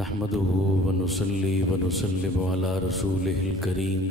नहमदुहु वनुसल्ली वनुसल्लिम अला रसूलिहिल करीम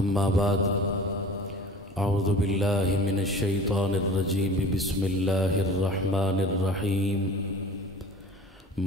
अम्मा बाद अऊज़ु बिल्लाहि मिनश शैतानिर रजीम बिस्मिल्लाहिर रहमानिर रहीम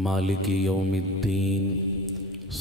मालिकी यौमिद्दीन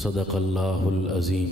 सदक़ल्लाहुल अज़ीम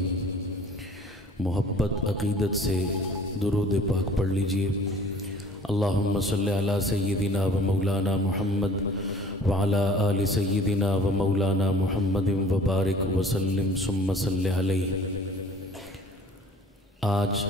मोहब्बत अक़ीदत से दुरूद पाक पढ़ लीजिए अल्लाहुम्म सल्लि अला व मौलाना मुहम्मद व अला आलि सय्यिदिना व मौलाना मुहम्मद व बारिक वसल्लिम सुम्म सल्लि अलैहि आज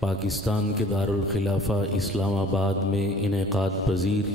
पाकिस्तान के दारुल खिलाफा इस्लामाबाद में इनकाद पज़ीर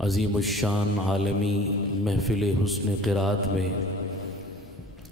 अजीमुशान आलमी महफिल हुस्न क़रात में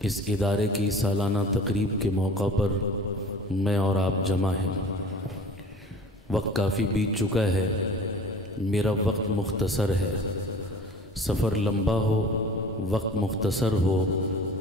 इस इदारे की सालाना तकरीब के मौका पर मैं और आप जमा हैं वक्त काफ़ी बीत चुका है मेरा वक्त मुख्तसर है। सफ़र लंबा हो, वक्त मुख्तसर हो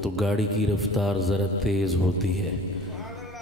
तो गाड़ी की रफ़्तार ज़रा तेज़ होती है।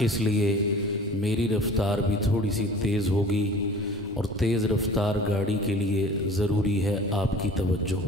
इसलिए मेरी रफ़्तार भी थोड़ी सी तेज़ होगी और तेज़ रफ़्तार गाड़ी के लिए ज़रूरी है आपकी तवज्जो।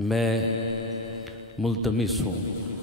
मैं मुलतमस हूँ।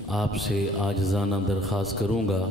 आपसे आज जाना दरख्वास्त करूँगा।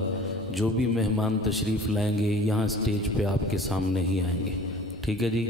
जो भी मेहमान तशरीफ़ लाएँगे, यहाँ स्टेज पे आपके सामने ही आएँगे। ठीक है जी?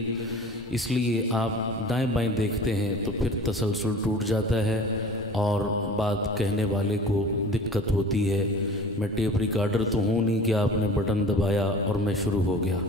इसलिए आप दाएँ बाएँ देखते हैं तो फिर तसलसल टूट जाता है और बात कहने वाले को दिक्कत होती है। मैं टेप रिकॉर्डर तो हूँ नहीं कि आपने बटन दबाया और मैं शुरू हो गया।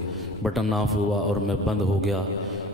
बटन ऑफ़ हुआ और मैं बंद हो गया।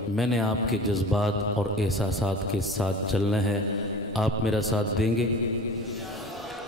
मैंने आपके जज्बात और एहसास के साथ चलना है। आप मेरा साथ देंगे?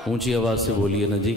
ऊँची आवाज़ से बोलिए ना जी।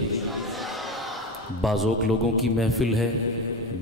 बाज़ोक लोगों की महफ़िल है,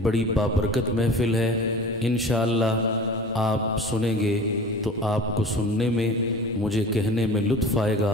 बड़ी बाबरकत महफ़िल है। इन आप सुनेंगे तो आपको सुनने में, मुझे कहने में लुत्फ़ आएगा।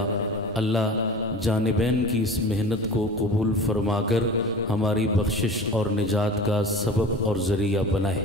अल्लाह जानबैन की इस मेहनत को कबूल फरमाकर हमारी बख्शिश और निजात का सबब और ज़रिया बनाए।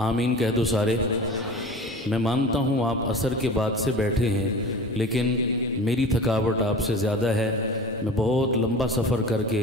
आमीन कह दो सारे। मैं मानता हूँ आप असर के बाद से बैठे हैं, लेकिन मेरी थकावट आपसे ज़्यादा है। मैं बहुत लंबा सफ़र करके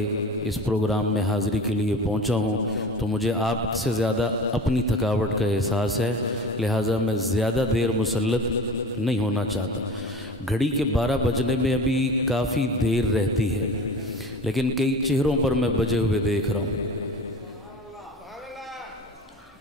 इस प्रोग्राम में हाज़िरी के लिए पहुँचा हूँ। तो मुझे आपसे ज़्यादा अपनी थकावट का एहसास है, लिहाजा मैं ज़्यादा देर मुसलत नहीं होना चाहता। घड़ी के 12 बजने में अभी काफ़ी देर रहती है, लेकिन कई चेहरों पर मैं बजे हुए देख रहा हूँ।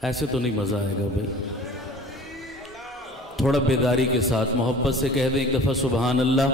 ऐसे तो नहीं मज़ा आएगा भाई। थोड़ा बेदारी के साथ मोहब्बत से कह दें, एक दफ़ा सुबहान अल्लाह।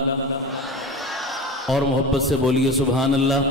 और मोहब्बत से बोलिए सुबहान अल्लाह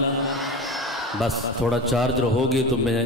बस थोड़ा चार्ज रहोगे तो मैं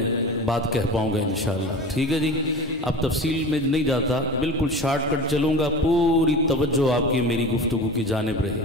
बात कह पाऊँगा इन ठीक है जी? अब तफसील में नहीं जाता, बिल्कुल शॉर्टकट चलूँगा, पूरी तवज्जो आपकी मेरी गुफ्तु की जानब रहे।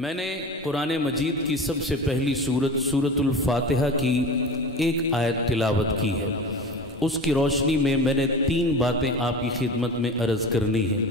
मैंने कुरान मजीद की सबसे पहली सूरत, सूरतुल फातिहा की एक आयत तिलावत की है। उसकी रोशनी में मैंने तीन बातें आपकी खिदमत में अर्ज़ करनी है।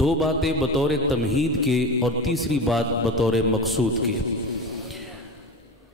दो बातें बतौर तमहीद के और तीसरी बात बतौर मकसूद के।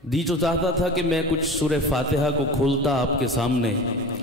दी जो चाहता था कि मैं कुछ सुर फातिहा को खोलता आपके सामने,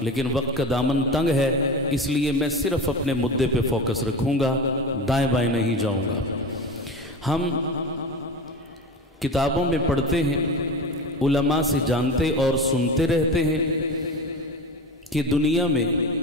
लेकिन वक्त का दामन तंग है, इसलिए मैं सिर्फ़ अपने मुद्दे पे फोकस रखूँगा, दाएँ बाएँ नहीं जाऊँगा। हम किताबों में पढ़ते हैं, उलमा से जानते और सुनते रहते हैं कि दुनिया में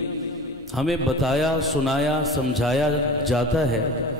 हमें बताया, सुनाया, समझाया जाता है।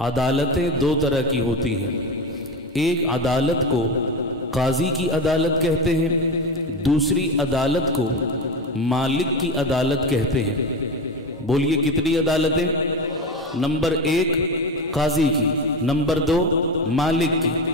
अदालतें दो तरह की होती हैं। एक अदालत को काजी की अदालत कहते हैं, दूसरी अदालत को मालिक की अदालत कहते हैं। बोलिए कितनी अदालतें? नंबर एक, काजी की। नंबर दो, मालिक की।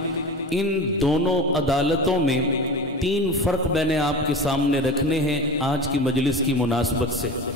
इन दोनों अदालतों में तीन फ़र्क मैंने आपके सामने रखने हैं आज की मजलिस की मुनासबत से।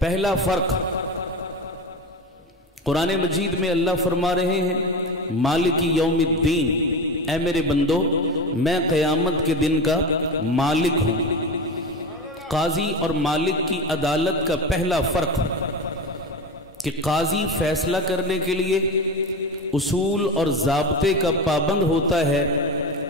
पहला फ़र्क, कुरान मजीद में अल्लाह फरमा रहे हैं, मालिक यौमुद्दीन ए मेरे बंदो, मैं क़यामत के दिन का मालिक हूँ। काजी और मालिक की अदालत का पहला फ़र्क, कि काजी फैसला करने के लिए उसूल और जबते का पाबंद होता है,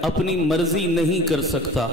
अपनी मर्ज़ी नहीं कर सकता,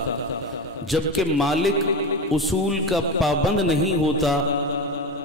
जबकि मालिक उसूल का पाबंद नहीं होता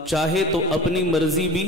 चाहे तो अपनी मर्ज़ी भी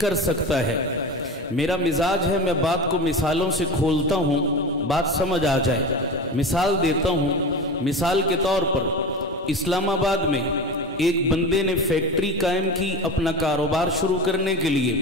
कर सकता है। मेरा मिजाज है, मैं बात को मिसालों से खोलता हूँ, बात समझ आ जाए। मिसाल देता हूँ, मिसाल के तौर पर, इस्लामाबाद में एक बंदे ने फैक्ट्री कायम की अपना कारोबार शुरू करने के लिए।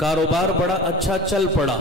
कारोबार बड़ा अच्छा चल पड़ा।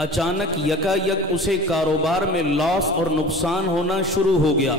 अचानक यकायक उसे कारोबार में लॉस और नुकसान होना शुरू हो गया।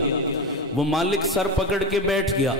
वो मालिक सर पकड़ के बैठ गया।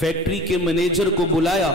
फैक्ट्री के मैनेजर को बुलाया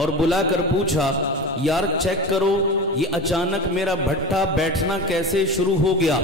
और बुलाकर पूछा, यार चेक करो, ये अचानक मेरा भट्टा बैठना कैसे शुरू हो गया?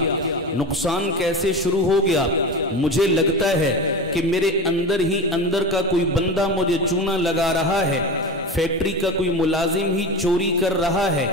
नुकसान कैसे शुरू हो गया? मुझे लगता है कि मेरे अंदर ही अंदर का कोई बंदा मुझे चूना लगा रहा है। फैक्ट्री का कोई मुलाजिम ही चोरी कर रहा है।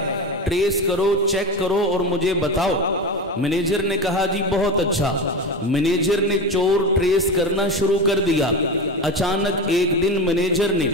ट्रेस करो चेक करो और मुझे बताओ। मैनेजर ने कहा, जी, बहुत अच्छा। मैनेजर ने चोर ट्रेस करना शुरू कर दिया। अचानक एक दिन मैनेजर ने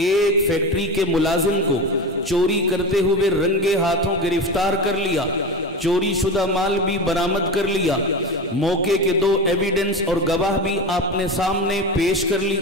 एक फैक्ट्री के मुलाजिम को चोरी करते हुए रंगे हाथों गिरफ़्तार कर लिया। चोरी शुदा माल भी बरामद कर लिया। मौके के दो एविडेंस और गवाह भी आपने सामने पेश कर ली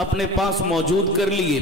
अपने पास मौजूद कर लिए।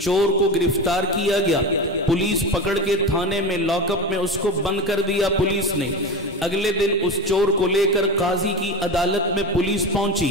चोर को गिरफ़्तार किया गया। पुलिस पकड़ के थाने में लॉकअप में उसको बंद कर दिया पुलिस ने। अगले दिन उस चोर को लेकर काजी की अदालत में पुलिस पहुँची।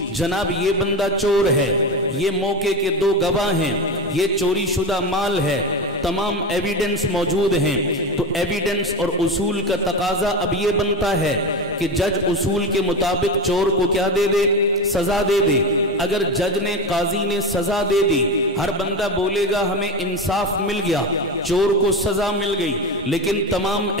जनाब, ये बंदा चोर है। ये मौके के दो गवाह हैं। ये चोरी शुदा माल है। तमाम एविडेंस मौजूद हैं। तो एविडेंस और उसूल का तकाजा अब ये बनता है कि जज उसूल के मुताबिक चोर को क्या दे दे? सजा दे दे। अगर जज ने, काजी ने सजा दे दी, हर बंदा बोलेगा, हमें इंसाफ मिल गया। चोर को सजा मिल गई। लेकिन तमाम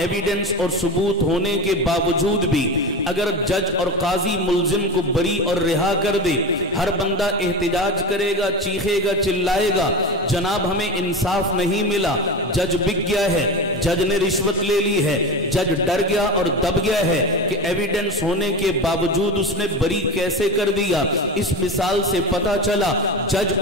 एविडेंस और सबूत होने के बावजूद भी अगर जज और काजी मुलजिम को बरी और रिहा कर दे, हर बंदा एहतजाज करेगा, चीखेगा, चिल्लाएगा। जनाब, हमें इंसाफ नहीं मिला। जज बिक गया है। जज ने रिश्वत ले ली है। जज डर गया और दब गया है कि एविडेंस होने के बावजूद उसने बरी कैसे कर दिया। इस मिसाल से पता चला, जज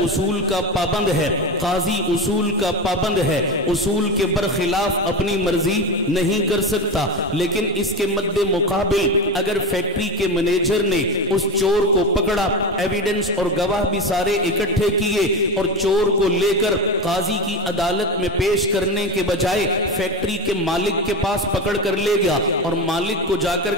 उसूल का पाबंद है, काजी उसूल का पाबंद है। उसूल के बरखिलाफ अपनी मर्ज़ी नहीं कर सकता। लेकिन इसके मद्दे मुकाबिल अगर फैक्ट्री के मैनेजर ने उस चोर को पकड़ा एविडेंस और गवाह भी सारे इकट्ठे किए और चोर को लेकर काजी की अदालत में पेश करने के बजाय फैक्ट्री के मालिक के पास पकड़ कर ले गया। और मालिक को जाकर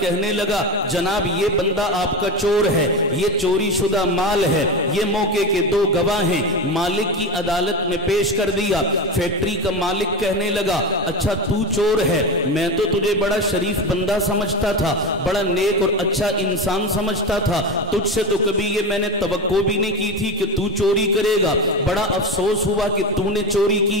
कहने लगा, जनाब, ये बंदा आपका चोर है। ये चोरी शुदा माल है। ये मौके के दो गवाह हैं। मालिक की अदालत में पेश कर दिया। फैक्ट्री का मालिक कहने लगा अच्छा तू चोर है। मैं तो तुझे बड़ा शरीफ बंदा समझता था। बड़ा नेक और अच्छा इंसान समझता था। तुझसे तो कभी ये मैंने तवक्को भी नहीं की थी कि तू चोरी करेगा। बड़ा अफसोस हुआ कि तूने चोरी की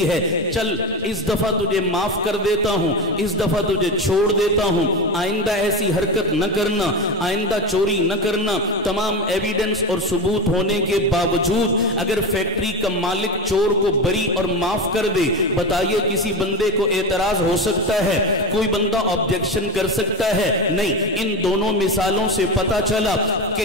है। चल, इस दफ़ा तुझे माफ़ कर देता हूँ। इस दफ़ा तुझे तुझे छोड़ देता हूँ। आइंदा ऐसी हरकत न करना, आइंदा चोरी न करना, तमाम एविडेंस और सबूत होने के बावजूद अगर फैक्ट्री का मालिक चोर को बरी और माफ़ कर दे, बताइए किसी बंदे को एतराज़ हो सकता है? कोई बंदा ऑब्जेक्शन कर सकता है? नहीं, इन दोनों मिसालों से पता चला कि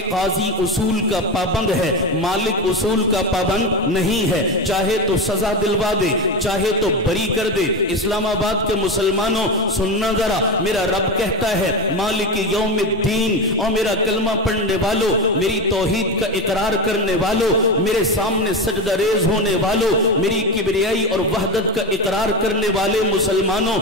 काजी उसूल का पाबंद है, मालिक उसूल का पाबंद नहीं है। चाहे तो सजा दिलवा दे, चाहे तो बरी कर दे। इस्लामाबाद के मुसलमानों सुनना जरा मेरा रब कहता है, मालिक यौम दीन और मेरा कलमा पढ़ने वालों, मेरी तोहीद का इकरार करने वालों, मेरे सामने सजदा रेज होने वालों, मेरी किबरियाई और वहदत का इकरार करने वाले मुसलमानों,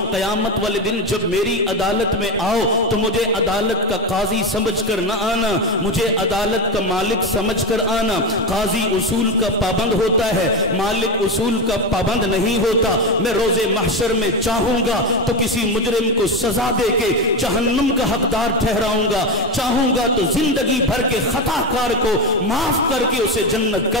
कयामत वाले दिन जब मेरी अदालत में आओ तो मुझे अदालत का काजी समझ कर न आना, मुझे अदालत का मालिक समझ कर आना। काजी उसूल का पाबंद होता है, मालिक उसूल का पाबंद नहीं होता। मैं रोज़े महशर में चाहूँगा तो किसी मुजरिम को सजा दे के जहन्नुम का हकदार ठहराऊँगा। चाहूँगा तो ज़िंदगी भर के खताकार को माफ़ करके उसे जन्नत का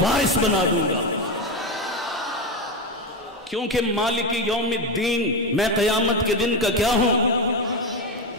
वारिस बना दूँगा। क्योंकि मालिक यौम दीन मैं कयामत के दिन का क्या हूँ?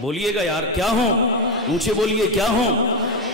बोलिएगा यार, क्या हूँ? ऊँचे बोलिए, क्या हूँ?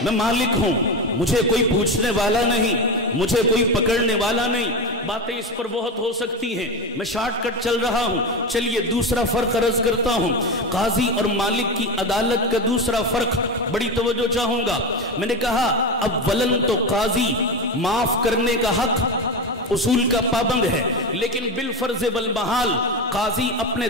मैं मालिक हूँ, मुझे कोई पूछने वाला नहीं, मुझे कोई पकड़ने वाला नहीं। बातें इस पर बहुत हो सकती हैं। मैं शॉर्टकट चल रहा हूँ। चलिए, दूसरा फ़र्क अर्ज़ करता हूँ। काजी और मालिक की अदालत का दूसरा फ़र्क, बड़ी तवज्जो चाहूँगा। मैंने कहा, अब वलन तो काजी, माफ़ करने का हक, उसूल का पाबंद है। लेकिन बिल फ़र्ज़ बल बहाल, काजी अपने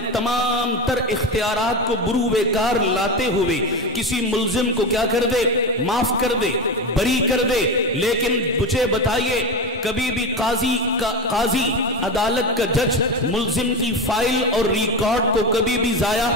तमाम तर इख्तियार को बुरूबेकार लाते हुए किसी मुलजिम को क्या कर दे? माफ़ कर दे, बरी कर दे। लेकिन मुझे बताइए कभी भी काजी का, काजी अदालत का जज मुलजिम की फ़ाइल और रिकॉर्ड को कभी भी जाया।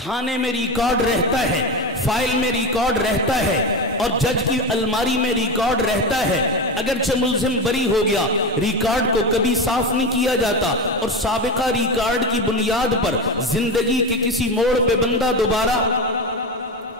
थाने में रिकॉर्ड रहता है, फ़ाइल में रिकॉर्ड रहता है और जज की अलमारी में रिकॉर्ड रहता है। अगर अगरचे मुलजिम बरी हो गया रिकॉर्ड को कभी साफ़ नहीं किया जाता और सबका रिकॉर्ड की बुनियाद पर ज़िंदगी के किसी मोड़ पे बंदा दोबारा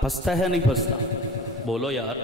फंसता है नहीं फंसता बोलो यार।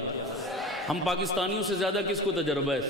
हम पाकिस्तानियों से ज़्यादा किसको तजर्बा है?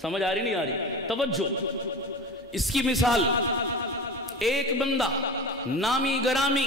समझ आ रही नहीं आ रही? तवज्जो। इसकी मिसाल, एक बंदा नामी गरामी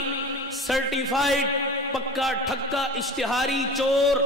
सर्टिफाइड पक्का ठक्का इश्तिहारी चोर,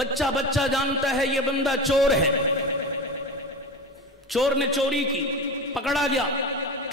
बच्चा बच्चा जानता है ये बंदा चोर है। चोर ने चोरी की, पकड़ा गया,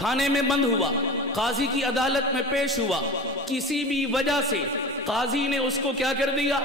थाने में बंद हुआ, काजी की अदालत में पेश हुआ। किसी भी वजह से काजी ने उसको क्या कर दिया?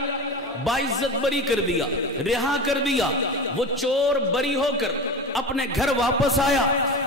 बाइज्जत बरी कर दिया, रिहा कर दिया। वो चोर बरी होकर अपने घर वापस आया,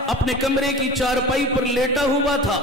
अपने कमरे की चारपाई पर लेटा हुआ था।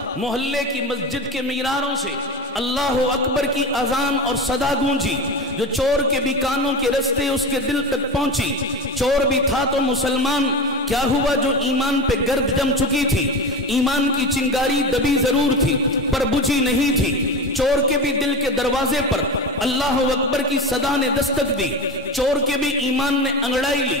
मोहल्ले की मस्जिद के मीनारों से अल्लाह अकबर की अजान और सदा गूंजी, जो चोर के भी कानों के रस्ते उसके दिल तक पहुँची। चोर भी था तो मुसलमान, क्या हुआ जो ईमान पे गर्द जम चुकी थी? ईमान की चिंगारी दबी ज़रूर थी, पर बुझी नहीं थी। चोर के भी दिल के दरवाजे पर अल्लाह अकबर की सदा ने दस्तक दी। चोर के भी ईमान ने अंगड़ाई ली।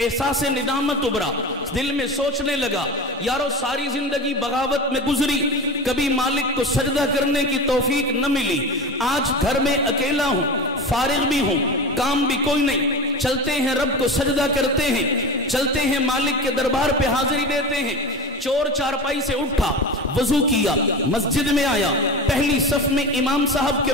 एहसास निदामत उभरा। दिल में सोचने लगा, यारो, सारी ज़िंदगी बगावत में गुजरी। कभी मालिक को सजदा करने की तोफीक न मिली। आज घर में अकेला हूँ, फारिग भी हूँ, काम भी कोई नहीं। चलते हैं, रब को सजदा करते हैं। चलते हैं, मालिक के दरबार पे हाजिरी देते हैं। चोर चारपाई से उठा, वज़ू किया, मस्जिद में आया। पहली सफ में इमाम साहब के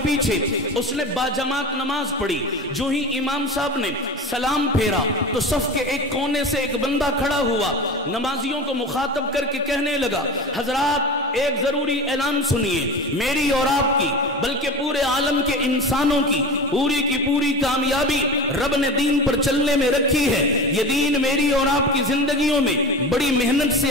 पीछे उसने बाजमात नमाज़ पढ़ी। जो ही इमाम साहब ने सलाम फेरा तो सफ के एक कोने से एक बंदा खड़ा हुआ। नमाजियों को मुखातब करके कहने लगा, हजरात, एक ज़रूरी ऐलान सुनिए। मेरी और आपकी, बल्कि पूरे आलम के इंसानों की, पूरी की पूरी कामयाबी रब ने दीन पर चलने में रखी है। ये दीन मेरी और आपकी जिंदगियों में बड़ी मेहनत से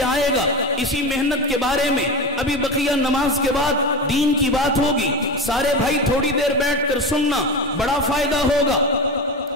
आएगा। इसी मेहनत के बारे में अभी बकिया नमाज़ के बाद दीन की बात होगी। सारे भाई थोड़ी देर बैठकर सुनना बड़ा फ़ायदा होगा।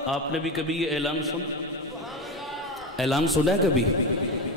आपने भी कभी ये ऐलान सुना? ऐलान सुना है कभी?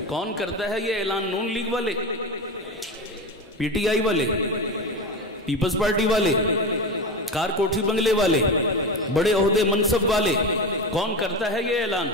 कौन करता है ये ऐलान? नून लीग वाले? पीटीआई वाले? पीपल्स पार्टी वाले? कार कोठी बंगले वाले? बड़े ओहदे मनसब वाले? कौन करता है ये ऐलान?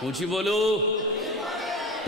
पूछी बोलो।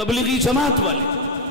तबलीगी जमात वाले।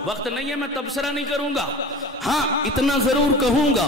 वक्त नहीं है मैं तबसरा नहीं करूँगा। हाँ इतना ज़रूर कहूँगा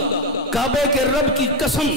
काबे के रब की कसम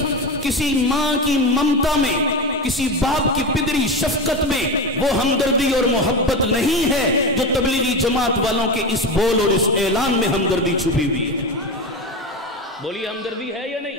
किसी माँ की ममता में किसी बाप की पिदरी शफकत में वो हमदर्दी और मोहब्बत नहीं है जो तबलीगी जमात वालों के इस बोल और इस ऐलान में हमदर्दी छुपी हुई है। बोलिए हमदर्दी है या नहीं?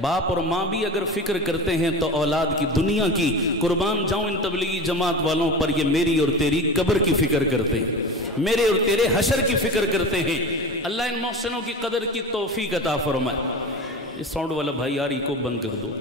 बाप और माँ भी अगर फ़िक्र करते हैं तो औलाद की दुनिया की, कुर्बान जाऊँ इन तबलीगी जमात वालों पर, ये मेरी और तेरी कब्र की फ़िक्र करते हैं। मेरे और तेरे हशर की फ़िक्र करते हैं। अल्लाह इन मोहसिनों की कदर की तोफ़ी अता फरमाए। इस साउंड वाला भाई यार को बंद कर दो।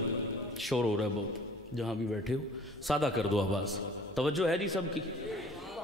शोर हो रहा है बहुत, जहाँ भी बैठे हो। सादा कर दो आवाज़। तवज्जो है जी सबकी?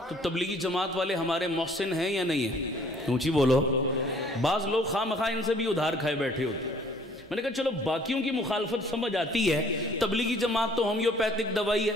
तो तबलीगी जमात वाले हमारे मोहसिन हैं या नहीं है? ऊँची बोलो। बाज़ लोग खाम खा इनसे भी उधार खाए बैठे होते। मैंने कहा, चलो, बाकियों की मुखालफत समझ आती है। तबलीगी जमात तो होम्योपैथिक दवाई है।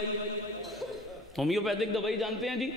होम्योपैथिक दवाई जानते हैं जी?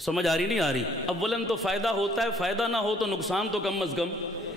समझ आ रही, नहीं आ रही? अब वलन तो फ़ायदा होता है, फ़ायदा ना हो तो नुकसान तो कम अज़ कम।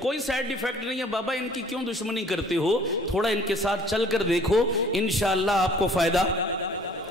कोई साइड इफ़ेक्ट नहीं है, बाबा, इनकी क्यों दुश्मनी करते हो? थोड़ा इनके साथ चल कर देखो इन आपको फ़ायदा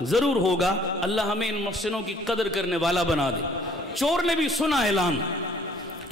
ज़रूर होगा। अल्लाह हमें इन मोहसिनों की कदर करने वाला बना दे। चोर ने भी सुना ऐलान।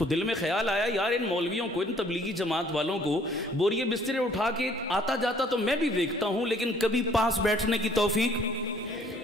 तो दिल में ख्याल आया, यार, इन मौलवियों को, इन तबलीगी जमात वालों को बोरिए बिस्तरे उठा के आता जाता तो मैं भी देखता हूँ, लेकिन कभी पास बैठने की तोफीक?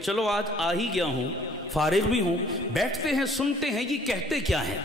चलो, आज आ ही गया हूँ, फारिग भी हूँ, बैठते हैं, सुनते हैं, ये कहते क्या है?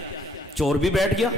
चोर भी बैठ गया।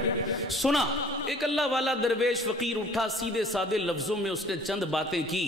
सुना, एक अल्लाह वाला दरवेश फकीर उठा, सीधे सादे लफ्जों में उसने चंद बातें की,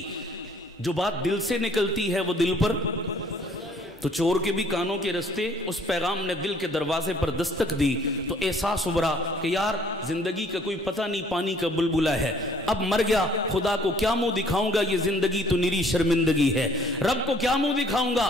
जो बात दिल से निकलती है वो दिल पर। तो चोर के भी कानों के रस्ते उस पैगाम ने दिल के दरवाजे पर दस्तक दी तो एहसास उभरा कि यार, ज़िंदगी का कोई पता नहीं पानी का बुलबुला है। अब मर गया, खुदा को क्या मुँह दिखाऊँगा? ये ज़िंदगी तो निरी शर्मिंदगी है। रब को क्या मुँह दिखाऊँगा?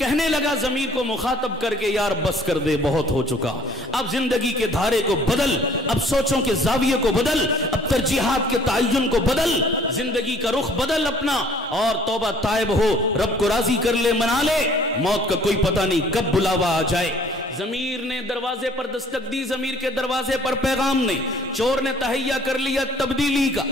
कहने लगा जमीर को मुखातब करके यार बस कर दे, बहुत हो चुका। अब ज़िंदगी के धारे को बदल, अब सोचों के जाविये को बदल, अब तरजीहात के तयन को बदल, ज़िंदगी का रुख बदल अपना, और तोबा तायब हो, रब को राज़ी कर ले, मना ले, मौत का कोई पता नहीं कब बुलावा आ जाए। जमीर ने दरवाजे पर दस्तक दी, जमीर के दरवाजे पर पैगाम ने, चोर ने तहैया कर लिया तब्दीली का।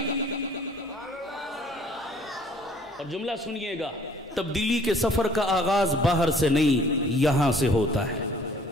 और जुमला सुनिएगा तब्दीली के सफ़र का आगाज़ बाहर से नहीं, यहाँ से होता है।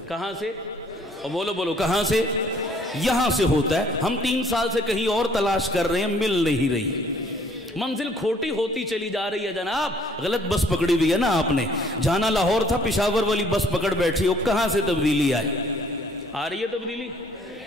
कहाँ से? और बोलो बोलो, कहाँ से? यहाँ से होता है। हम तीन साल से कहीं और तलाश कर रहे हैं, मिल नहीं रही। मंजिल खोटी होती चली जा रही है जनाब। गलत बस पकड़ी हुई है ना आपने। जाना लाहौर था, पिशावर वाली बस पकड़ बैठी हो कहाँ से तब्दीली आई? आ रही है तब्दीली?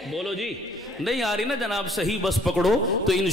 बोलो जी। नहीं आ रही ना जनाब, सही बस पकड़ो तो इन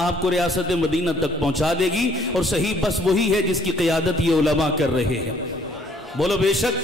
आपको रियासत मदीना तक पहुँचा देगी, और सही बस वही है जिसकी क्यादत ये उलमा कर रहे हैं। बोलो बेशक।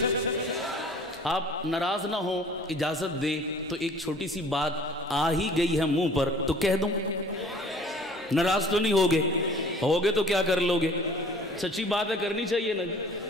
आप नाराज़ ना हो, इजाज़त दे तो एक छोटी सी बात आ ही गई है मुँह पर तो कह दूँ। नाराज़ तो नहीं होगे? होगे तो क्या कर लोगे? सच्ची बात है, करनी चाहिए ना।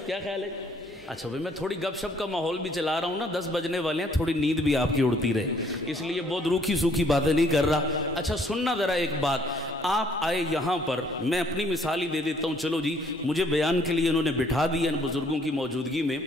क्या ख्याल है? अच्छा भाई मैं थोड़ी गपशप का माहौल भी चला रहा हूँ ना दस बजने वाले हैं थोड़ी नींद भी आपकी उड़ती रहे। इसलिए बहुत रूखी सूखी बातें नहीं कर रहा। अच्छा सुनना ज़रा एक बात। आप आए यहाँ पर मैं अपनी मिसाल ही दे देता हूँ। चलो जी मुझे बयान के लिए उन्होंने बिठा दिया इन बुज़ुर्गों की मौजूदगी में।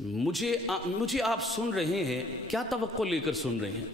मुझे आ, मुझे आप सुन रहे हैं क्या तो लेकर सुन रहे हैं?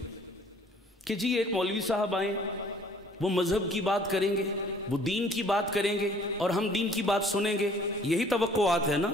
कि जी एक मौलवी साहब आए वो मज़हब की बात करेंगे वो दीन की बात करेंगे और हम दीन की बात सुनेंगे। यही तो है ना?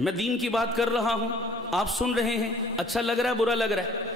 मैं दीन की बात कर रहा हूँ। आप सुन रहे हैं। अच्छा लग रहा है, बुरा लग रहा है?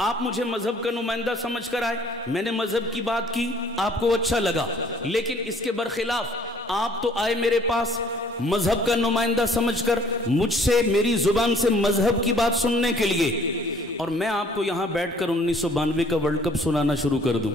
आप मुझे मज़हब का नुमाइंदा समझ कर आए। मैंने मज़हब की बात की, आपको अच्छा लगा। लेकिन इसके बरखिलाफ आप तो आए मेरे पास। मज़हब का नुमाइंदा समझकर मुझसे, मेरी ज़ुबान से मज़हब की बात सुनने के लिए। और मैं आपको यहाँ बैठकर उन्नीस सौ बानवे का वर्ल्ड कप सुनाना शुरू कर दूँ।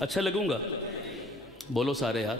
अच्छा लगूँगा? बोलो सारे यार।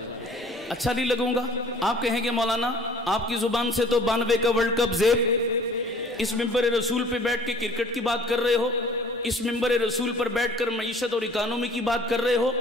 अच्छा नहीं लगूँगा? आप कहेंगे, मौलाना आपकी ज़ुबान से तो बानवे का वर्ल्ड कप जेब। इस मेंबर रसूल पे बैठ के क्रिकेट की बात कर रहे हो। इस मेंबर रसूल पर बैठकर मीशत और इकानमी की बात कर रहे हो।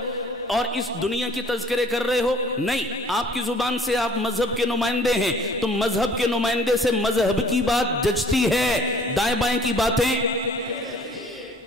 और इस दुनिया की तस्करे कर रहे हो। नहीं, आपकी ज़ुबान से आप मज़हब के नुमाइंदे हैं। तो मज़हब के नुमाइंदे से मज़हब की बात जचती है। दाएँ बाएँ की बातें।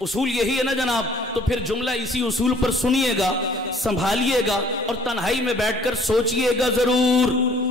उसूल यही है ना जनाब? तो फिर जुमला इसी उसूल पर सुनिएगा, संभालिएगा और तन्हाई में बैठकर सोचिएगा ज़रूर।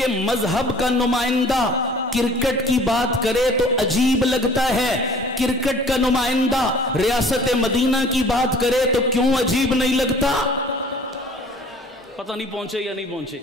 कि मज़हब का नुमाइंदा क्रिकेट की बात करे तो अजीब लगता है। क्रिकेट का नुमाइंदा रियासत मदीना की बात करे तो क्यों अजीब नहीं लगता? पता नहीं पहुँचे या नहीं पहुँचे।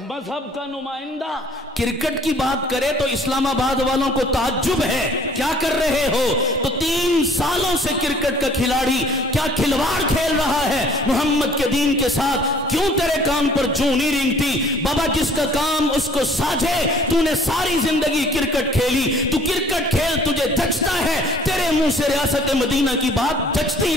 मज़हब का नुमाइंदा। क्रिकेट की बात करे तो इस्लामाबाद वालों को ताज्जुब है। क्या कर रहे हो? तो तीन सालों से क्रिकेट का खिलाड़ी क्या खिलवाड़ खेल रहा है? मोहम्मद के दीन के साथ क्यों तेरे काम पर जू नहीं रिंगती? बाबा जिसका काम? उसको साझे। तूने सारी ज़िंदगी क्रिकेट खेली। तू क्रिकेट खेल, तुझे जचता है। तेरे मुँह से रियासत मदीना की बात जचती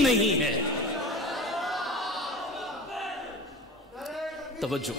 नहीं है। तवज्जो।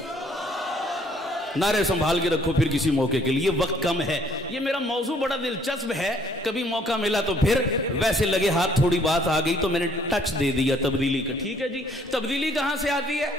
नारे संभाल के रखो फिर किसी मौके के लिए, वक्त कम है। ये मेरा मौजू बड़ा दिलचस्प है। कभी मौका मिला तो फिर वैसे लगे हाथ थोड़ी बात आ गई तो मैंने टच दे दिया तब्दीली का। ठीक है जी, तब्दीली कहाँ से आती है?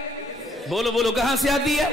बोलो बोलो, कहाँ से आती है?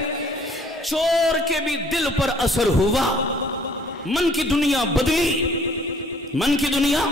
चोर के भी दिल पर असर हुआ, मन की दुनिया बदली, मन की दुनिया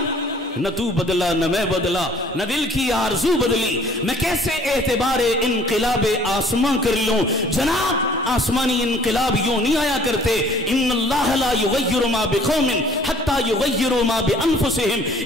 न तू बदला, न मैं बदला, न दिल की आरज़ू बदली। मैं कैसे एतबार इनकलाब आसमां कर लूँ? जनाब, आसमानी इनकलाब यूँ नहीं आया करते। इन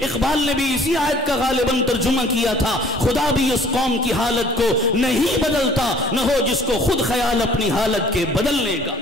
इकबाल ने भी इसी आयत का गालिबन तर्जुमा किया था। खुदा भी उस कौम की हालत को नहीं बदलता, न हो जिसको खुद ख्याल अपनी हालत के बदलने का।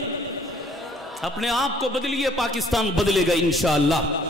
अपने आप को बदलिए, पाकिस्तान बदलेगा इंशाला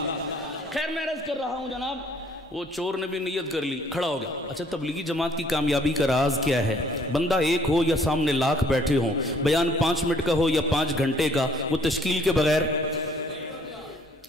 खैर मैं रज कर रहा हूँ, जनाब। वो चोर ने भी नियत कर ली, खड़ा हो गया। अच्छा तबलीगी जमात की कामयाबी का राज क्या है? बंदा एक हो या सामने लाख बैठे हों? बयान पाँच मिनट का हो या पाँच घंटे का? वो तश्कील के बगैर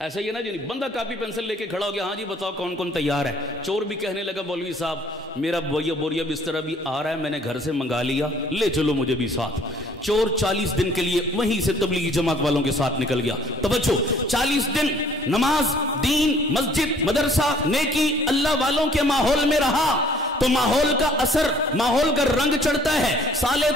ऐसा ही है ना जी बंदा कापी पेंसिल लेके खड़ा हो गया हाँ जी बताओ कौन कौन तैयार है। चोर भी कहने लगा मौलवी साहब, मेरा बोरिया बोरिया बिस्तर भी आ रहा है, मैंने घर से मंगा लिया, ले चलो मुझे भी साथ। चोर 40 दिन के लिए वहीं से तबलीगी जमात वालों के साथ निकल गया। तवज्जो 40 दिन नमाज़, दीन, मस्जिद, मदरसा, नेकी, अल्लाह वालों के माहौल में रहा। तो माहौल का असर, माहौल का रंग चढ़ता है। साले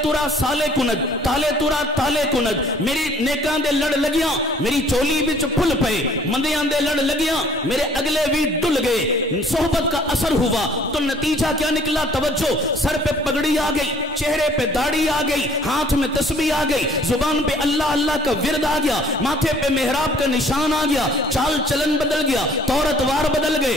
तुरा, साले कुनद, ताले तुरा, ताले कुनद। मेरी नेकां दे लड़ लगिया, मेरी चोली बिच फुल पे मंदियाँ दे लड़ लगिया, मेरे अगले भी डुल गए। सोहबत का असर हुआ तो नतीजा क्या निकला? तवज्जो, सर पे पगड़ी आ गई, चेहरे पे दाढ़ी आ गई, हाथ में तस्बी आ गई, ज़ुबान पे अल्लाह अल्लाह का विरद आ गया, माथे पे मेहराब का निशान आ गया, चाल चलन बदल गया तौरत वार बदल गए,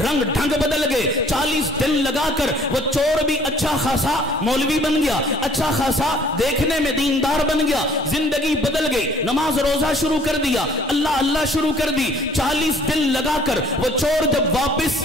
रंग ढंग बदल गए, चालीस दिन लगाकर वो चोर भी अच्छा खासा मौलवी बन गया अच्छा खासा देखने में दीनदार बन गया, ज़िंदगी बदल गई, नमाज़ रोजा शुरू कर दिया, अल्लाह अल्लाह शुरू कर दी, चालीस दिन लगाकर वो चोर जब वापस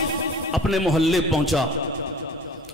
अपने मोहल्ले पहुँचा,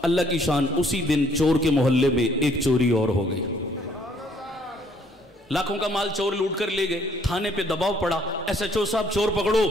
अल्लाह की शान उसी दिन चोर के मोहल्ले में एक चोरी और हो गई। लाखों का माल चोर लूट कर ले गए, थाने पे दबाव पड़ा, एसएचओ साहब चोर पकड़ो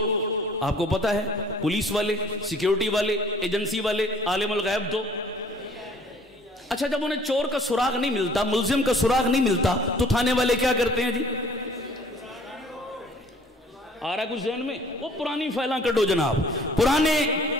आपको पता है, पुलिस वाले, सिक्योरिटी वाले, एजेंसी वाले आलिमुल गैब तो। अच्छा जब उन्हें चोर का सुराग नहीं मिलता, मुलजिम का सुराग नहीं मिलता तो थाने वाले क्या करते हैं जी? आ रहा कुछ जहन में? वो पुरानी फाइलें कटो जनाब। पुराने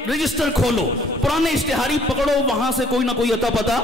रजिस्टर खोलो। पुराने इश्तेहारी पकड़ो, वहाँ से कोई ना कोई अता पता।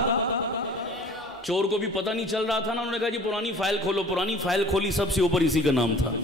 चोर को भी पता नहीं चल रहा था ना, उन्होंने कहा जी, पुरानी फ़ाइल खोलो, पुरानी फ़ाइल खोली, सबसे ऊपर इसी का नाम था।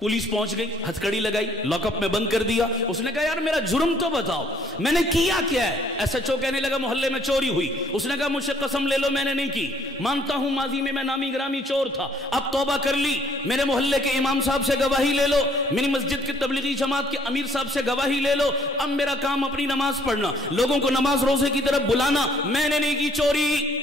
पुलिस पहुँच गई, हथकड़ी लगाई, लॉकअप में बंद कर दिया। उसने कहा, यार, मेरा जुर्म तो बताओ। मैंने किया क्या है? एसएचओ कहने लगा, मोहल्ले में चोरी हुई। उसने कहा, मुझसे कसम ले लो, मैंने नहीं की। मानता हूँ माजी में मैं नामी ग्रामी चोर था। अब तोबा कर ली। मेरे मोहल्ले के इमाम साहब से गवाही ले लो। मेरी मस्जिद की तबलीगी जमात के अमीर साहब से गवाही ले लो। अब मेरा काम अपनी नमाज़ पढ़ना, लोगों को नमाज़ रोज़े की तरफ़ बुलाना। मैंने नहीं की चोरी।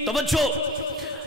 तवज्जो।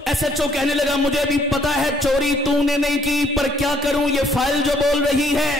एसएचओ कहने लगा, मुझे भी पता है चोरी तूने नहीं की, पर क्या करूँ? ये फ़ाइल जो बोल रही है,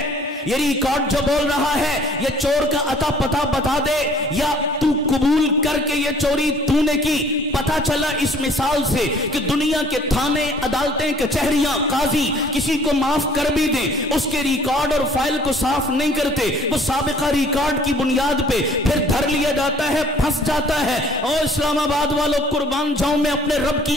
ये रिकॉर्ड जो बोल रहा है, ये चोर का अता पता बता दे, या तू कबूल करके ये चोरी तूने की पता चला इस मिसाल से कि दुनिया के थाने, अदालतें, कचहरियाँ, काजी किसी को माफ़ कर भी दें, उसके रिकॉर्ड और फ़ाइल को साफ़ नहीं करते, वो सबका रिकॉर्ड की बुनियाद पे फिर धर लिया जाता है, फंस जाता है। और इस्लामाबाद वालों, कुर्बान जाऊँ मैं अपने रब की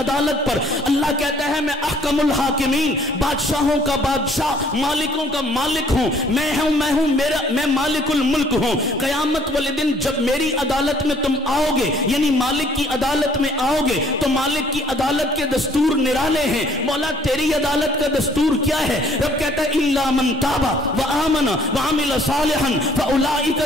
अदालत पर। अल्लाह कहता है, मैं अहकमुल हाकिमीन, बादशाहों का बादशाह, मालिकों का मालिक हूँ। मैं हूँ मैं हूँ, मेरा, मैं मालिकुल मुल्क हूँ। कयामत वाले दिन जब मेरी अदालत में तुम आओगे, यानी मालिक की अदालत में आओगे तो मालिक की अदालत के दस्तूर निराले हैं। मौला, तेरी अदालत का दस्तूर क्या है? रब कहता है, इल्ला मन ताबा व आमना व अमिल सालिहन फ उलाइका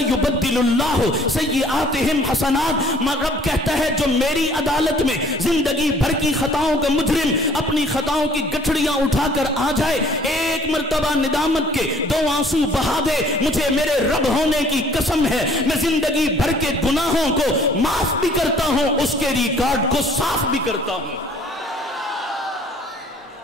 युबद्दिलुल्लाह सय्यिआतिहिम हसनात। रब कहता है, जो मेरी अदालत में ज़िंदगी भर की खताओं का मुजरिम अपनी खताओं की गठड़ियाँ उठाकर आ जाए, एक मरतबा निदामत के दो आँसू बहा दे, मुझे मेरे रब होने की कसम है। मैं ज़िंदगी भर के गुनाहों को माफ़ भी करता हूँ, उसके रिकॉर्ड रिकॉर्ड को साफ़ भी करता हूँ।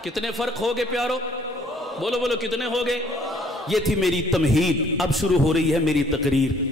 कितने फ़र्क हो गए प्यारो? बोलो बोलो, कितने हो गए? ये थी मेरी तमहीद। अब शुरू हो रही है मेरी तकरीर।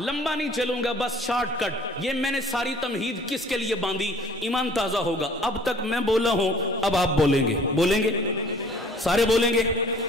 लंबा नहीं चलूँगा, बस शॉर्टकट ये मैंने सारी तमहीद किसके लिए बांधी? ईमान ताज़ा होगा। अब तक मैं बोला हूँ, अब आप बोलेंगे। बोलेंगे? सारे बोलेंगे?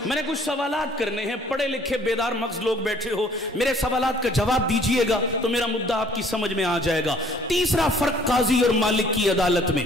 मैंने कुछ सवाल करने हैं, पढ़े लिखे बेदार मक्स लोग बैठे हो, मेरे सवाल का जवाब दीजिएगा तो मेरा मुद्दा आपकी समझ में आ जाएगा। तीसरा फ़र्क काजी और मालिक की अदालत में।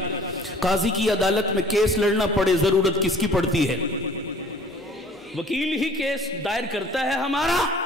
काजी की अदालत में केस लड़ना पड़े, ज़रूरत किसकी पड़ती है? वकील ही केस दायर करता है हमारा।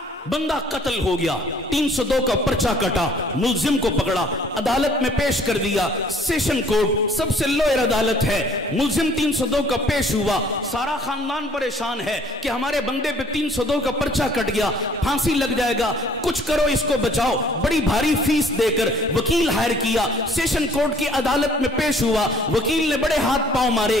बंदा कत्ल हो गया 302 का पर्चा कटा, मुलजिम को पकड़ा, अदालत में पेश कर दिया, सेशन कोर्ट सबसे लोअर अदालत है। मुलजिम 302 का पेश हुआ, सारा खानदान परेशान है कि हमारे बंदे पे 302 का पर्चा कट गया, फांसी लग जाएगा, कुछ करो इसको बचाओ। बड़ी भारी फ़ीस देकर वकील हायर किया, सेशन कोर्ट की अदालत में पेश हुआ, वकील ने बड़े हाथ पाँव मारे,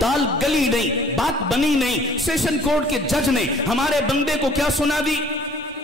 दाल गली नहीं, बात बनी नहीं, सेशन कोर्ट के जज ने हमारे बंदे को क्या सुना दी?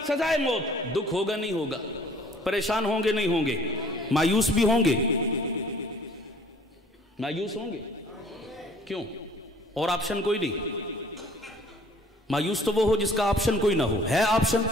सजाए मौत। दुख होगा, नहीं होगा। परेशान होंगे, नहीं होंगे। मायूस भी होंगे। मायूस होंगे? क्यों? और ऑप्शन कोई नहीं। मायूस तो वो हो जिसका ऑप्शन कोई ना हो। है ऑप्शन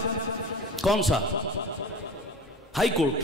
कौन सा? हाई कोर्ट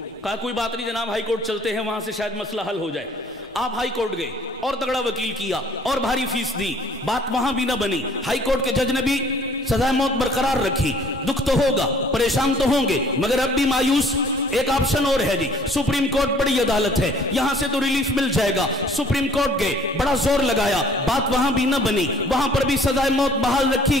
कहा कोई बात नहीं जनाब हाई कोर्ट चलते हैं, वहाँ से शायद मसला हल हो जाए। आप हाई कोर्ट गए, और तगड़ा वकील किया, और भारी फ़ीस दी। बात वहाँ भी ना बनी। हाई कोर्ट के जज ने भी सजा मौत बरकरार रखी। दुख तो होगा, परेशान तो होंगे, मगर अब भी मायूस। एक ऑप्शन और है जी, सुप्रीम कोर्ट बड़ी अदालत है। यहाँ से तो रिलीफ मिल जाएगा। सुप्रीम कोर्ट गए, बड़ा ज़ोर लगाया। बात वहाँ भी न बनी, वहाँ पर भी सजाए मौत बहाल रखी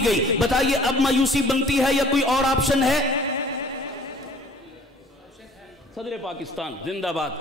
गई। बताइए, अब मायूसी बनती है या कोई और ऑप्शन है? सदर पाकिस्तान, जिंदाबाद।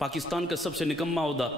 पाकिस्तान का सबसे निकम्मा उदा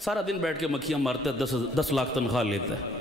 सारा दिन बैठ के मक्खियाँ मारता है, दस दस लाख तनख्वाह लेता है।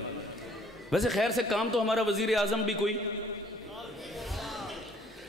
वैसे खैर से काम तो हमारा वज़ीर आज़म भी कोई।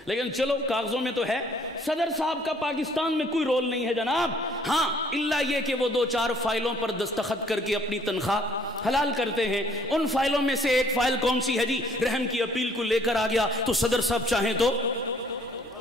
लेकिन चलो, कागजों में तो है। सदर साहब का पाकिस्तान में कोई रोल नहीं है जनाब। हाँ इल्ला ये कि वो दो चार फाइलों पर दस्तखत करके अपनी तनख्वाह हलाल करते हैं। उन फाइलों में से एक फ़ाइल कौन सी है जी? रहम की अपील को लेकर आ गया। तो सदर साहब चाहें तो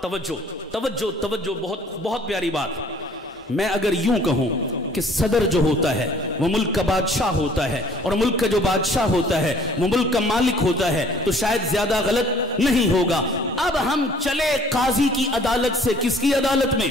तवज्जो तवज्जो तवज्जो, बहुत बहुत प्यारी बात। मैं अगर यूँ कहूँ कि सदर जो होता है, वो मुल्क का बादशाह होता है, और मुल्क का जो बादशाह होता है, वो मुल्क का मालिक होता है तो शायद ज़्यादा गलत नहीं होगा। अब हम चले काजी की अदालत से किसकी अदालत में?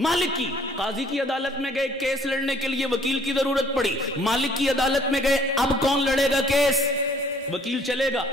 मालिक की। काजी की अदालत में गए, केस लड़ने के लिए वकील की ज़रूरत पड़ी। मालिक की अदालत में गए, अब कौन लड़ेगा केस? वकील चलेगा।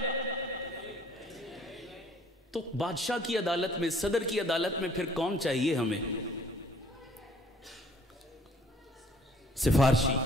तो बादशाह की अदालत में, सदर की अदालत में फिर कौन चाहिए हमें? सिफारशी।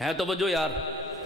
है तो वजो यार,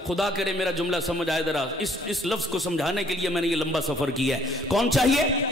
खुदा करे मेरा जुमला समझ आए जरा। इस इस लफ्ज को समझाने के लिए मैंने ये लंबा सफ़र किया है। कौन चाहिए?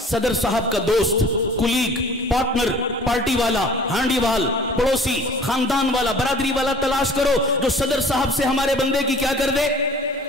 सदर साहब का दोस्त, कुलीग, पार्टनर, पार्टी वाला हांडी वाल पड़ोसी, खानदान वाला, बरादरी वाला, तलाश करो, जो सदर साहब से हमारे बंदे की क्या कर दे?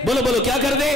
बोलो बोलो, क्या कर दे?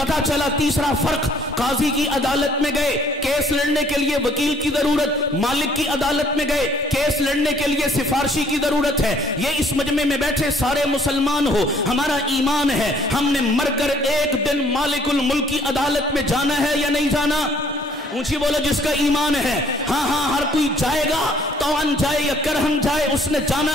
पता चला तीसरा फ़र्क, काजी की अदालत में गए, केस लड़ने के लिए वकील की ज़रूरत, मालिक की अदालत में गए, केस लड़ने के लिए सिफारशी की ज़रूरत है। ये इस मजमे में बैठे सारे मुसलमान हो, हमारा ईमान है, हमने मरकर एक दिन मालिकुल मुल्क की अदालत में जाना है या नहीं जाना? ऊँची बोलो, जिसका ईमान है। हाँ हाँ हर कोई जाएगा तोन जाए या करहन जाए, उसने जाना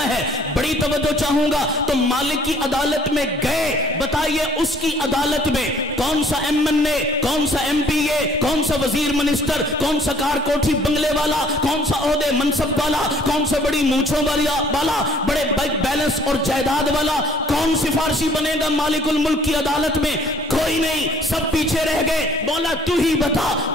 है। बड़ी तवज्जो चाहूँगा तो मालिक की अदालत में गए। बताइए, उसकी अदालत में कौन सा एम एन ए कौन सा एम पी ए कौन सा वज़ीर मिनिस्टर, कौन सा कार कोठी बंगले वाला, कौन सा ओहदे मनसब वाला, कौन सा बड़ी मूछों वाला वाला, बड़े बैंक बैलेंस और जायदाद वाला, कौन सिफारशी बनेगा मालिकुल मुल्क की अदालत में? कोई नहीं, सब पीछे रह गए। बोला, तू ही बता,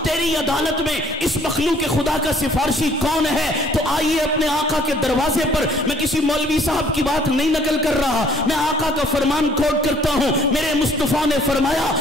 तेरी अदालत में इस मखलू के खुदा का सिफारशी कौन है? तो आइए अपने आका के दरवाजे पर मैं किसी मौलवी साहब की बात नहीं नकल कर रहा। मैं आका का फरमान कोट करता हूँ। मेरे मुस्तफ़ा ने फरमाया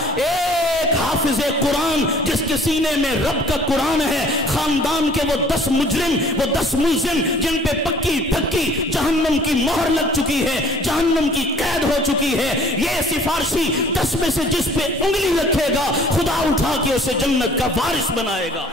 एक हाफिज कुरान, जिसके सीने में रब का कुरान है। खानदान के वो दस मुजरिम, वो दस मुलजिम, जिन पे पक्की पक्की जहन्नम की मोहर लग चुकी है, जहन्नम की कैद हो चुकी है। ये सिफारशी दस में से जिस पे उंगली रखेगा, खुदा उठा के उसे जन्नत का वारिस बनाएगा।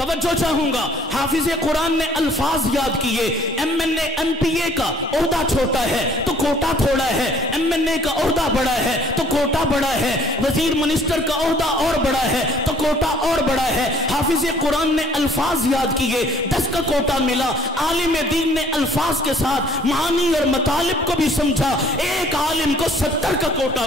तवज्जो चाहूँगा। हाफिज कुरान ने अल्फाज याद किए। M N M P A का ओहदा छोटा है तो कोटा थोड़ा है। एम एन ए का ओहदा बड़ा है तो कोटा बड़ा है। वज़ीर मिनिस्टर का ओहदा और बड़ा है तो कोटा और बड़ा है। हाफिज कुरान ने अल्फाज याद किए, दस का कोटा मिला। आलिम दीन ने अल्फाज के साथ मानी और मतालिब को भी समझा। एक आलिम को सत्तर का कोटा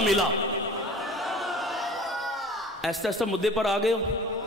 मिला। ऐसा ऐसा मुद्दे पर आ गए हो?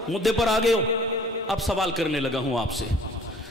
मुद्दे पर आ गए हो? अब सवाल करने लगा हूँ आपसे।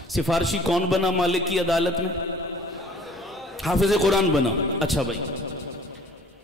सिफारशी कौन बना मालिक की अदालत में? हाफिज कुरान बना। अच्छा भाई,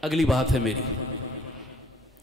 अगली बात है मेरी।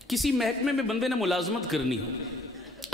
किसी महकमे में बंदे ने मुलाजमत करनी हो।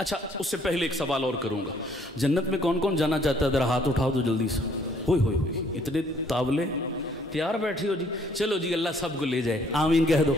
अच्छा उससे पहले एक सवाल और करूँगा। जन्नत में कौन कौन जाना चाहता है? जरा हाथ उठाओ तो जल्दी से। हो हो इतने तावले। तैयार बैठी हो जी। चलो जी, अल्लाह सबको ले जाए। आमीन कह दो।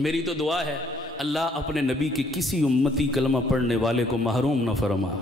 मेरी तो दुआ है अल्लाह अपने नबी के किसी उम्मती कलमा पढ़ने वाले को महरूम न फरमा।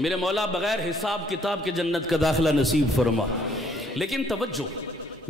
मेरे मौला बगैर हिसाब किताब के जन्नत का दाखिला नसीब फरमा। लेकिन तवज्जो,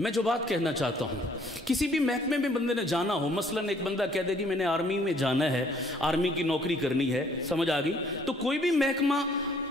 मैं जो बात कहना चाहता हूँ, किसी भी महकमे में बंदे ने जाना हो, मसलन एक बंदा कह दे कि मैंने आर्मी में जाना है, आर्मी की नौकरी करनी है, समझ आ गई? तो कोई भी महकमा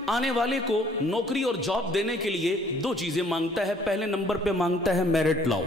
आने वाले को नौकरी और जॉब देने के लिए दो चीज़ें माँगता है। पहले नंबर पे माँगता है मेरिट लाओ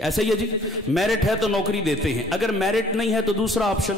ऐसा ही है जी मेरिट है तो नौकरी देते हैं। अगर मेरिट नहीं है तो दूसरा ऑप्शन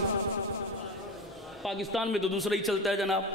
पाकिस्तान में तो दूसरा ही चलता है जनाब।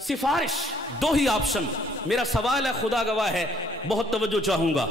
सिफारिश, दो ही ऑप्शन मेरा सवाल है, खुदा गवाह है, बहुत तवज्जो चाहूँगा।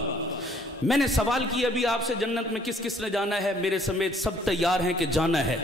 मैंने सवाल किया अभी आपसे, जन्नत में किस किस ने जाना है? मेरे समेत सब तैयार हैं कि जाना है।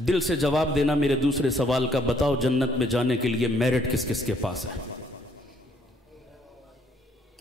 दिल से जवाब देना मेरे दूसरे सवाल का, बताओ जन्नत में जाने के लिए मेरिट किस किस के पास है?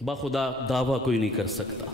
बाखुदा दावा कोई नहीं कर सकता।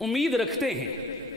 उम्मीद रखते हैं,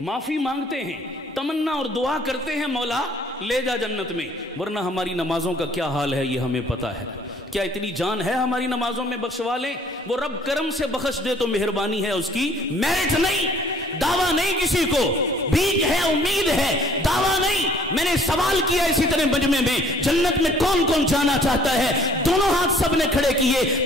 माफ़ी मांगते हैं, तमन्ना और दुआ करते हैं, मौला, ले जा जन्नत में। वरना हमारी नमाजों का क्या हाल है, ये हमें पता है। क्या इतनी जान है हमारी नमाजों में बख्शवा लें? वो रब करम से बख्श दे तो मेहरबानी है, उसकी मेरिट नहीं। दावा नहीं किसी को। बीज है, उम्मीद है, दावा नहीं। मैंने सवाल किया इसी तरह मजमे में, जन्नत में कौन कौन जाना चाहता है? दोनों हाथ सबने खड़े किए।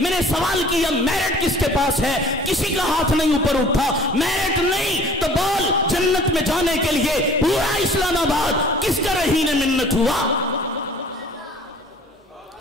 मैंने सवाल किया मेरिट किसके पास है? किसी का हाथ नहीं ऊपर उठा। मेरिट नहीं तो बोल, जन्नत में जाने के लिए पूरा इस्लामाबाद किसका ने मिन्नत हुआ?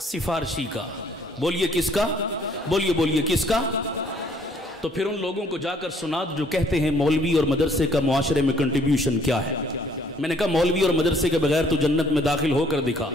सिफारशी का। बोलिए किसका? बोलिए बोलिए किसका? तो फिर उन लोगों को जाकर सुना जो कहते हैं, मौलवी और मदरसे का मुआशरे में कंट्रीब्यूशन क्या है? मैंने कहा, मौलवी और मदरसे के बगैर तो जन्नत में दाखिल होकर दिखा।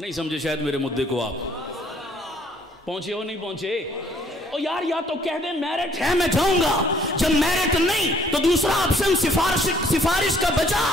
नहीं समझे शायद मेरे मुद्दे को आप। पहुँचे हो, नहीं पहुँचे? ओ यार, या तो कह दे मेरिट है, मैं जाऊँगा। जब मेरिट नहीं तो दूसरा ऑप्शन सिफारिश सिफारिश का बचा।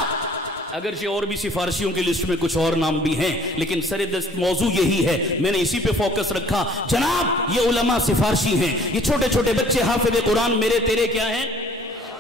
अगर से और भी सिफारशियों की लिस्ट में कुछ और नाम भी हैं, लेकिन सर मौजू यही है। मैंने इसी पे फोकस रखा। जनाब, ये उलमा सिफारशी हैं। ये छोटे छोटे बच्चे हाफिज कुरान, मेरे तेरे क्या हैं?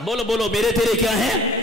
बोलो बोलो, मेरे तेरे क्या हैं?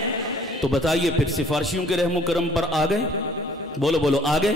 तो बताइए, फिर सिफारशियों के रहमो करम पर आ गए? बोलो बोलो, आ गए?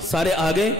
सारे आ गए?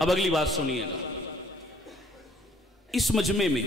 अब अगली बात सुनिएगा। इस मजमे में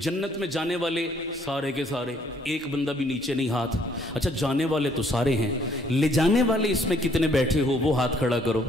जन्नत में जाने वाले सारे के सारे, एक बंदा भी नीचे नहीं हाथ। अच्छा जाने वाले तो सारे हैं, ले जाने वाले इसमें कितने बैठे हो, वो हाथ खड़ा करो।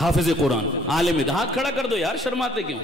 हाफिज कुरान, आलिम हाथ खड़ा कर दो यार, शर्माते क्यों?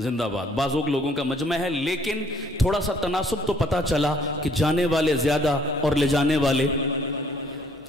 जिंदाबाद। बाजोक लोगों का मजमा है, लेकिन थोड़ा सा तनासब तो पता चला कि जाने वाले ज़्यादा और ले जाने वाले।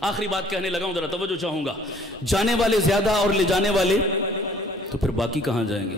आखिरी बात कहने लगा हूँ, जरा तवज्जो चाहूँगा। जाने वाले ज़्यादा और ले जाने वाले तो फिर बाकी कहाँ जाएँगे?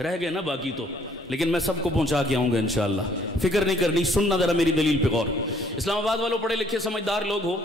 रह गए ना बाकी तो। लेकिन मैं सबको पहुँचा के आऊँगा इंशाला फ़िक्र नहीं करनी, सुनना जरा मेरी दलील पे गौर। इस्लामाबाद वालों पढ़े लिखे समझदार लोग हो।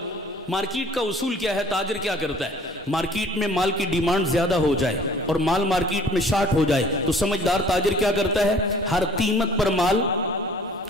मार्केट का उसूल क्या है, ताजर क्या करता है? मार्केट में माल की डिमांड ज़्यादा हो जाए और माल मार्केट में शार्ट हो जाए तो समझदार ताजर क्या करता है? हर कीमत पर माल,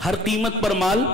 हर कीमत पर माल।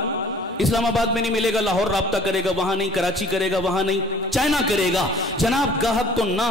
इस्लामाबाद में नहीं मिलेगा, लाहौर रबता करेगा, वहाँ नहीं, कराची करेगा, वहाँ नहीं, चाइना करेगा। जनाब गाहक को ना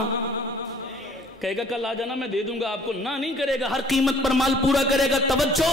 कहेगा, कल आ जाना, मैं दे दूँगा आपको। ना, नहीं करेगा। हर कीमत पर माल पूरा करेगा। तवज्जो।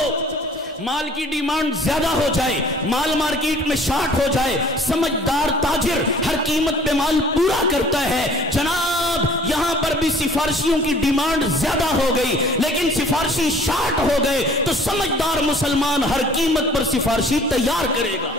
माल की डिमांड ज़्यादा हो जाए, माल मार्केट में शार्ट हो जाए, समझदार, ताजिर, हर कीमत पे माल पूरा करता है। जनाब, यहाँ पर भी सिफारशियों की डिमांड ज़्यादा हो गई, लेकिन सिफारशी शार्ट हो गए तो समझदार मुसलमान हर कीमत पर सिफारशी तैयार करेगा।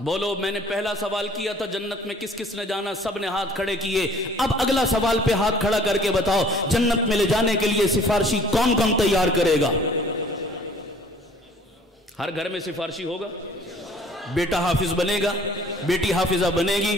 बोलो, मैंने पहला सवाल किया था, जन्नत में किस किस ने जाना? सबने हाथ खड़े किए। अब अगला सवाल पे हाथ खड़ा करके बताओ, जन्नत में ले जाने के लिए सिफारशी कौन कौन तैयार करेगा? हर घर में सिफारशी होगा। बेटा हाफिज बनेगा, बेटी हाफिजा बनेगी,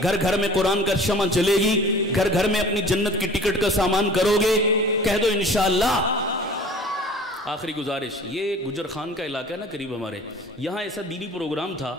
घर घर में कुरान का क्षमा चलेगी, घर घर में अपनी जन्नत की टिकट का सामान करोगे, कह दो इनशाला आखिरी गुजारिश, ये गुजर खान का इलाका है ना करीब हमारे। यहाँ ऐसा दीनी प्रोग्राम था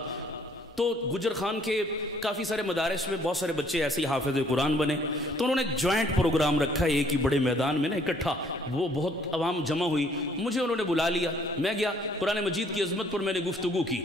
तो गुजर खान के काफ़ी सारे मदारस में बहुत सारे बच्चे ऐसे ही हाफिज कुरान बने। तो उन्होंने जॉइंट प्रोग्राम रखा है एक ही बड़े मैदान में ना इकट्ठा। वो बहुत आवाम जमा हुई। मुझे उन्होंने बुला लिया। मैं गया, कुरान मजीद की अजमत पर मैंने गुफ्तु की।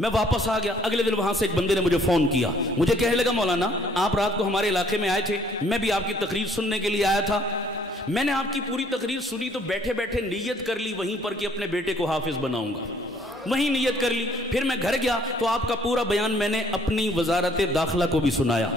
मैं वापस आ गया। अगले दिन वहाँ से एक बंदे ने मुझे फ़ोन किया। मुझे कहने लगा, मौलाना, आप रात को हमारे इलाके में आए थे। मैं भी आपकी तकरीर सुनने के लिए आया था। मैंने आपकी पूरी तकरीर सुनी तो बैठे बैठे नीयत कर ली वहीं पर कि अपने बेटे को हाफिज बनाऊँगा। वहीं नीयत कर ली। फिर मैं घर गया तो आपका पूरा बयान मैंने अपनी वजारत दाखिला को भी सुनाया।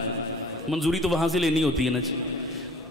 मंजूरी तो वहाँ से लेनी होती है ना जी।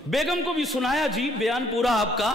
बेगम को भी सुनाया जी, बयान पूरा आपका।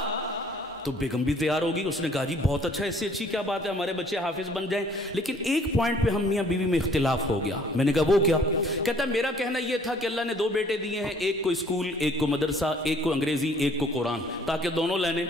तो बेगम भी तैयार होगी उसने कहा, जी, बहुत अच्छा इससे अच्छी क्या बात है? हमारे बच्चे हाफिज बन जाएँ। लेकिन एक पॉइंट पे हम मियाँ बीवी में इख्तिलाफ हो गया। मैंने कहा, वो क्या? कहता, मेरा कहना यह था कि अल्लाह ने दो बेटे दिए हैं, एक को स्कूल, एक को मदरसा, एक को अंग्रेज़ी, एक को कुरान, ताकि दोनों लेने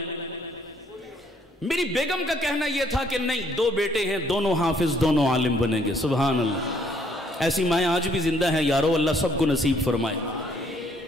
मेरी बेगम का कहना यह था कि नहीं, दो बेटे हैं, दोनों हाफिज, दोनों आलिम बनेंगे सुबह अल्लाह ऐसी माएँ आज भी ज़िंदा हैं, यारो, अल्लाह सबको नसीब फरमाए।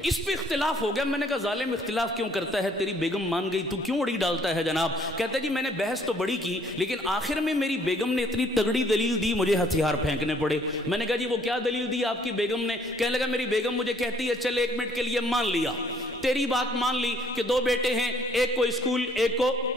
इस पे इख्तिलाफ हो गया, मैंने कहा, जालिम, इख्तिलाफ क्यों करता है? तेरी बेगम मान गई, तू क्यों उड़ी डालता है, जनाब? कहते जी, मैंने बहस तो बड़ी की, लेकिन आखिर में मेरी बेगम ने इतनी तगड़ी दलील दी, मुझे हथियार फेंकने पड़े। मैंने कहा, जी, वो क्या दलील दी आपकी बेगम ने? कहने लगा, मेरी बेगम मुझे कहती है, चल एक मिनट के लिए मान लिया। तेरी बात मान ली कि दो बेटे हैं, एक को स्कूल, एक को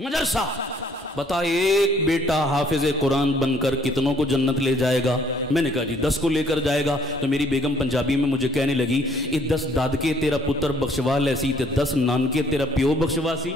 मदरसा। बता एक बेटा हाफिज कुरान बनकर कितनों को जन्नत ले जाएगा? मैंने कहा जी दस को लेकर जाएगा। तो मेरी बेगम पंजाबी में मुझे कहने लगी ये दस दादके तेरा पुत्र बख्शवा लैसी ते दस नानके तेरा प्यो बख्शवासी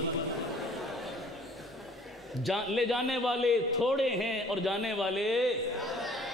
जा, ले जाने वाले थोड़े हैं और जाने वाले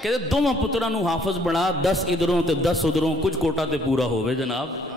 कहते दोवों पुत्रां हाफज बना दस इधरों ते दस उधरों कुछ कोटा ते पूरा होवे जनाब।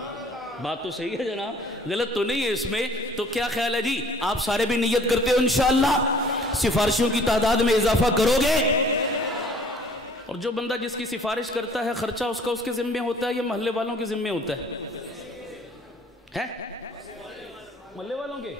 बात तो सही है जनाब। गलत तो नहीं है इसमें। तो क्या ख्याल है जी? आप सारे भी नियत करते हो इनशाला सिफारिशों की तादाद में इजाफा करोगे? और जो बंदा जिसकी सिफारिश करता है, खर्चा उसका उसके जिम्मे होता है या मोहल्ले वालों के जिम्मे होता है? है? मोहल्ले वालों के?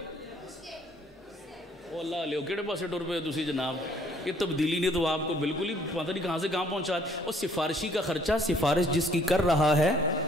जनाब? ये तब्दीली ने तो आपको बिल्कुल ही पता नहीं कहाँ से कहाँ पहुँचा और सिफारिशी का खर्चा, सिफारिश जिसकी कर रहा है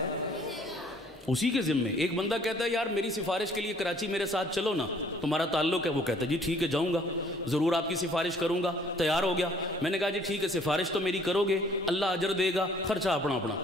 उसी के ज़िम्मे। एक बंदा कहता है, यार, मेरी सिफारिश के लिए कराची मेरे साथ चलो ना। तुम्हारा ताल्लुक है। वो कहता है, जी, ठीक है, जाऊँगा। ज़रूर आपकी सिफारिश करूँगा। तैयार हो गया। मैंने कहा, जी, ठीक है, सिफारिश तो मेरी करोगे। अल्लाह अजर देगा। खर्चा अपना अपना।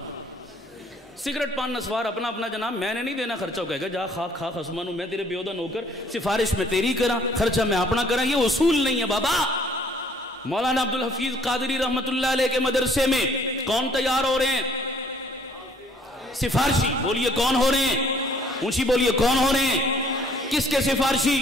सिगरेट पान नसवार, अपना अपना जनाब। मैंने नहीं देना खर्चा। कहेगा, जा, खा खा, खसमान मैं, तेरे बेहदा नौकर। सिफारिश में तेरी करा, खर्चा मैं अपना करा। ये उसूल नहीं है, बाबा। मौलाना अब्दुल हफीज कादरी रहमत के मदरसे में कौन तैयार हो रहे हैं? सिफारशी, बोलिए कौन हो रहे हैं? ऊँची बोलिए कौन हो रहे हैं? किसके सिफारशी?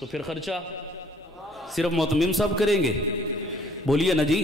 तो फिर खर्चा? सिर्फ़ मोतमिम सब करेंगे। बोलिए ना जी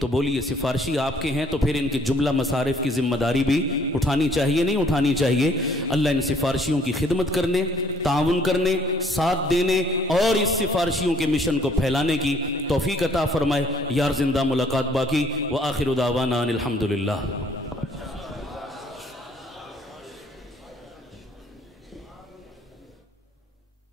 तो बोलिए, सिफारशी आपके हैं तो फिर इनके जुमला मसारिफ की ज़िम्मेदारी भी उठानी चाहिए, नहीं उठानी चाहिए? अल्लाह इन सिफारशियों की खिदमत करने, ताउन करने, साथ देने और इस सिफारशियों के मिशन को फैलाने की तोफ़ी अता फरमाए। यार ज़िंदा मुलाकात बाकी, व आखिर उदावाना अलहमदिल्ला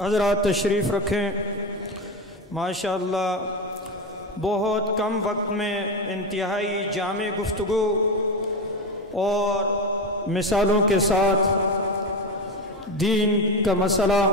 हजरात तशरीफ़ रखें। माशा बहुत कम वक्त में इंतहाई जाम गुफ्तु और मिसालों के साथ दीन का मसला,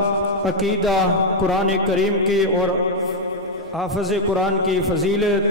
अकीदा कुरान करीम की और हाफज कुरान की फजीलत,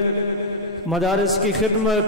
मदारस की खिदमत,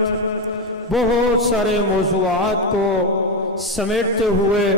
बहुत सारे मौजूद को समेटते हुए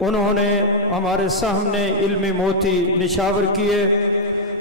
उन्होंने हमारे सामने इल्मी मोती निशावर किए।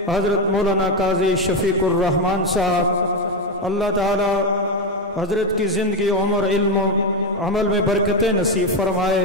हज़रत मौलाना काजी शफीकुररहमान साहब, अल्लाह ताला हज़रत की ज़िंदगी उम्र इल्म अमल में बरकतें नसीब फरमाए।